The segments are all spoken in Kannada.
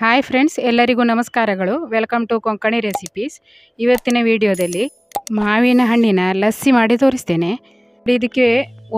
ಹಾಯ್ ಫ್ರೆಂಡ್ಸ್ ಎಲ್ಲರಿಗೂ ನಮಸ್ಕಾರಗಳು. ವೆಲ್ಕಮ್ ಟು ಕೊಂಕಣಿ ರೆಸಿಪೀಸ್ ಇವತ್ತಿನ ವಿಡಿಯೋದಲ್ಲಿ ಮಾವಿನ ಹಣ್ಣಿನ ಲಸ್ಸಿ ಮಾಡಿ ತೋರಿಸ್ತೇನೆ. ಇದಕ್ಕೆ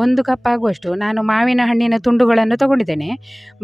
ಒಂದು ಕಪ್ ಆಗುವಷ್ಟು ನಾನು ಮಾವಿನ ಹಣ್ಣಿನ ತುಂಡುಗಳನ್ನು ತಗೊಂಡಿದ್ದೇನೆ.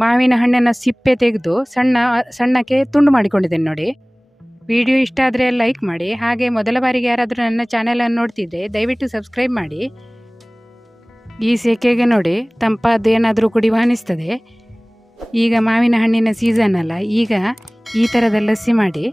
ಮಾವಿನ ಹಣ್ಣನ್ನು ಸಿಪ್ಪೆ ತೆಗೆದು ಸಣ್ಣ, ಸಣ್ಣಕ್ಕೆ ತುಂಡು ಮಾಡಿಕೊಂಡಿದ್ದೇನೆ ನೋಡಿ. ವಿಡಿಯೋ ಇಷ್ಟ ಆದರೆ ಲೈಕ್ ಮಾಡಿ. ಹಾಗೆ ಮೊದಲ ಬಾರಿಗೆ ಯಾರಾದರೂ ನನ್ನ ಚಾನೆಲನ್ನು ನೋಡ್ತಿದ್ದೆ ದಯವಿಟ್ಟು ಸಬ್ಸ್ಕ್ರೈಬ್ ಮಾಡಿ. ಈ ಸೆಕೆಗೆ ನೋಡಿ, ತಂಪಾದ ಏನಾದರೂ ಕುಡಿಯುವ ಅನಿಸ್ತದೆ ಈಗ ಮಾವಿನ ಹಣ್ಣಿನ ಸೀಸನ್ ಅಲ್ಲ, ಈಗ ಈ ಥರದ ಲಸ್ಸಿ ಮಾಡಿ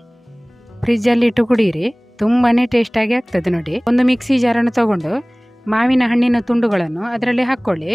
ಫ್ರಿಜ್ಜಲ್ಲಿಟ್ಟು ಕುಡಿಯಿರಿ ತುಂಬಾ ಟೇಸ್ಟಾಗಿ ಆಗ್ತದೆ ನೋಡಿ. ಒಂದು ಮಿಕ್ಸಿ ಜಾರನ್ನು ತಗೊಂಡು ಮಾವಿನ ಹಣ್ಣಿನ ತುಂಡುಗಳನ್ನು ಅದರಲ್ಲಿ ಹಾಕ್ಕೊಳ್ಳಿ.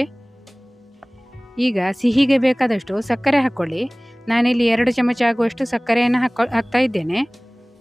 ಈಗ ಸಿಹಿಗೆ ಬೇಕಾದಷ್ಟು ಸಕ್ಕರೆ ಹಾಕ್ಕೊಳ್ಳಿ. ನಾನಿಲ್ಲಿ ಎರಡು ಚಮಚ ಆಗುವಷ್ಟು ಸಕ್ಕರೆಯನ್ನು ಹಾಕ್ಕೊ ಹಾಕ್ತಾ ಇದ್ದೇನೆ.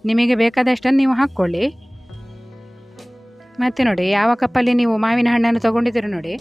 ನಿಮಗೆ ಬೇಕಾದಷ್ಟನ್ನು ನೀವು ಹಾಕ್ಕೊಳ್ಳಿ. ಮತ್ತು ನೋಡಿ, ಯಾವ ಕಪ್ಪಲ್ಲಿ ನೀವು ಮಾವಿನ ಹಣ್ಣನ್ನು ತೊಗೊಂಡಿದ್ದೀರಿ ನೋಡಿ.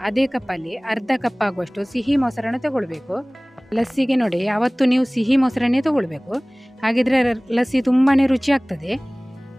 ಅದೇ ಕಪ್ಪಲ್ಲಿ ಅರ್ಧ ಕಪ್ ಆಗುವಷ್ಟು ಸಿಹಿ ಮೊಸರನ್ನು ತಗೊಳ್ಬೇಕು. ಲಸ್ಸಿಗೆ ನೋಡಿ, ಯಾವತ್ತು ನೀವು ಸಿಹಿ ಮೊಸರನ್ನೇ ತಗೊಳ್ಬೇಕು. ಹಾಗಿದ್ರೆ ಲಸ್ಸಿ ತುಂಬಾ ರುಚಿ ಆಗ್ತದೆ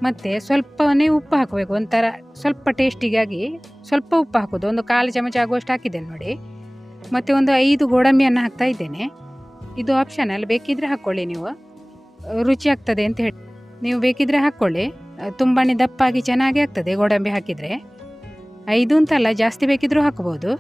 ಮತ್ತು ಸ್ವಲ್ಪನೇ ಉಪ್ಪು ಹಾಕಬೇಕು, ಒಂಥರ ಸ್ವಲ್ಪ ಟೇಸ್ಟಿಗಾಗಿ ಸ್ವಲ್ಪ ಉಪ್ಪು ಹಾಕೋದು. ಒಂದು ಕಾಲು ಚಮಚ ಆಗುವಷ್ಟು ಹಾಕಿದ್ದೇನೆ ನೋಡಿ. ಮತ್ತು ಒಂದು ಐದು ಗೋಡಂಬಿಯನ್ನು ಹಾಕ್ತಾ ಇದ್ದೇನೆ. ಇದು ಆಪ್ಷನಲ್ ಬೇಕಿದ್ರೆ ಹಾಕ್ಕೊಳ್ಳಿ ನೀವು. ರುಚಿ ಆಗ್ತದೆ ಅಂತ ಹೇಳಿ. ನೀವು ಬೇಕಿದ್ರೆ ಹಾಕ್ಕೊಳ್ಳಿ. ತುಂಬಾ ದಪ್ಪಾಗಿ ಚೆನ್ನಾಗಿ ಆಗ್ತದೆ ಗೋಡಂಬಿ ಹಾಕಿದರೆ. ಐದು ಅಂತಲ್ಲ, ಜಾಸ್ತಿ ಬೇಕಿದ್ರೂ ಹಾಕ್ಬೋದು.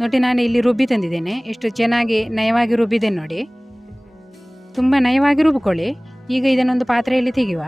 ನೋಡಿ, ನಾನು ಇಲ್ಲಿ ರುಬ್ಬಿ ತಂದಿದ್ದೇನೆ. ಎಷ್ಟು ಚೆನ್ನಾಗಿ ನಯವಾಗಿ ರುಬ್ಬಿದೆ ನೋಡಿ. ತುಂಬ ನಯವಾಗಿ ರುಬ್ಕೊಳ್ಳಿ. ಈಗ ಇದನ್ನೊಂದು ಪಾತ್ರೆಯಲ್ಲಿ ತೆಗೆಯುವ.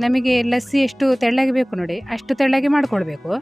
ನಮಗೆ ಲಸ್ಸಿ ಎಷ್ಟು ತೆಳ್ಳಗೆ ಬೇಕು ನೋಡಿ, ಅಷ್ಟು ತೆಳ್ಳಗೆ ಮಾಡಿಕೊಳ್ಬೇಕು.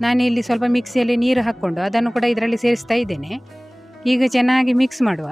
ನಾನು ಇಲ್ಲಿ ಸ್ವಲ್ಪ ಮಿಕ್ಸಿಯಲ್ಲಿ ನೀರು ಹಾಕ್ಕೊಂಡು ಅದನ್ನು ಕೂಡ ಇದರಲ್ಲಿ ಸೇರಿಸ್ತಾ ಇದ್ದೇನೆ. ಈಗ ಚೆನ್ನಾಗಿ ಮಿಕ್ಸ್ ಮಾಡುವ.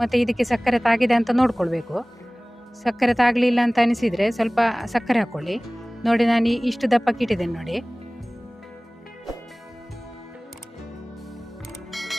ಮತ್ತು ಇದಕ್ಕೆ ಸಕ್ಕರೆ ತಾಗಿದೆ ಅಂತ ನೋಡ್ಕೊಳ್ಬೇಕು. ಸಕ್ಕರೆ ತಾಗಲಿಲ್ಲ ಅಂತ ಅನಿಸಿದರೆ ಸ್ವಲ್ಪ ಸಕ್ಕರೆ ಹಾಕ್ಕೊಳ್ಳಿ ನೋಡಿ, ನಾನು ಇಷ್ಟು ದಪ್ಪಕ್ಕೆ ಇಟ್ಟಿದ್ದೇನೆ ನೋಡಿ.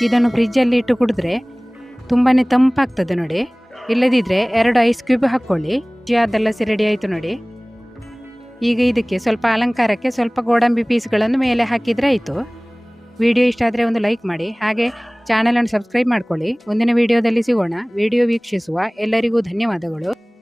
ಇದನ್ನು ಫ್ರಿಜ್ಜಲ್ಲಿ ಇಟ್ಟು ಕುಡಿದ್ರೆ ತುಂಬಾ ತಂಪಾಗ್ತದೆ ನೋಡಿ. ಇಲ್ಲದಿದ್ದರೆ ಎರಡು ಐಸ್ ಕ್ಯೂಬ್ ಹಾಕ್ಕೊಳ್ಳಿ. ಅದೆಲ್ಲಸಿ ರೆಡಿ ಆಯಿತು ನೋಡಿ. ಈಗ ಇದಕ್ಕೆ ಸ್ವಲ್ಪ ಅಲಂಕಾರಕ್ಕೆ ಸ್ವಲ್ಪ ಗೋಡಂಬಿ ಪೀಸ್ಗಳನ್ನು ಮೇಲೆ ಹಾಕಿದರೆ ಆಯಿತು. ವಿಡಿಯೋ ಇಷ್ಟ ಆದರೆ ಒಂದು ಲೈಕ್ ಮಾಡಿ. ಹಾಗೆ ಚಾನಲನ್ನು ಸಬ್ಸ್ಕ್ರೈಬ್ ಮಾಡ್ಕೊಳ್ಳಿ. ಮುಂದಿನ ವಿಡಿಯೋದಲ್ಲಿ ಸಿಗೋಣ. ವಿಡಿಯೋ ವೀಕ್ಷಿಸುವ ಎಲ್ಲರಿಗೂ ಧನ್ಯವಾದಗಳು.